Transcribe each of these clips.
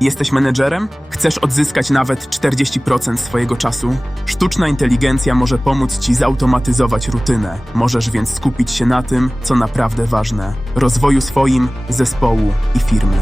Jesteś menedżerem? Chcesz odzyskać nawet 40% swojego czasu? Sztuczna inteligencja może pomóc Ci zautomatyzować rutynę. Możesz więc skupić się na tym, co naprawdę ważne rozwoju swoim, zespołu i firmy.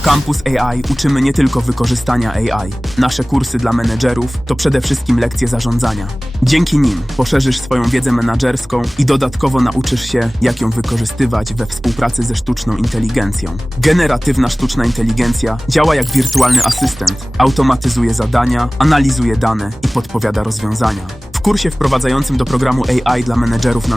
W Campus AI uczymy nie tylko wykorzystania AI. Nasze kursy dla menedżerów to przede wszystkim lekcje zarządzania. Dzięki nim poszerzysz swoją wiedzę menedżerską i dodatkowo nauczysz się, jak ją wykorzystywać we współpracy ze sztuczną inteligencją. Generatywna sztuczna inteligencja działa jak wirtualny asystent, automatyzuje zadania, analizuje dane i podpowiada rozwiązania. W kursie wprowadzającym do programu AI dla menedżerów na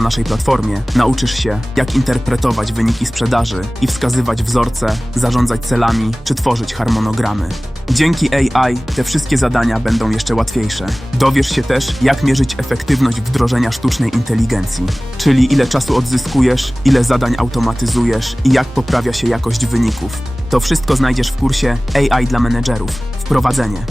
naszej platformie nauczysz się, jak interpretować wyniki sprzedaży i wskazywać wzorce, zarządzać celami czy tworzyć harmonogramy. Dzięki AI te wszystkie zadania będą jeszcze łatwiejsze. Dowiesz się też, jak mierzyć efektywność wdrożenia sztucznej inteligencji, czyli ile czasu odzyskujesz, ile zadań automatyzujesz i jak poprawia się jakość wyników. To wszystko znajdziesz w kursie AI dla menedżerów. Wprowadzenie.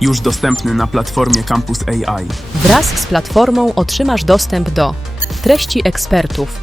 Już dostępny na platformie Campus AI. Wraz z platformą otrzymasz dostęp do treści ekspertów,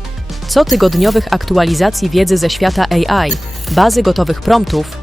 cotygodniowych aktualizacji wiedzy ze świata AI, bazy gotowych promptów,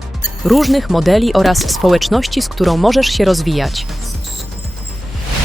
różnych modeli oraz społeczności, z którą możesz się rozwijać.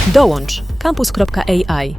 Dołącz campus.ai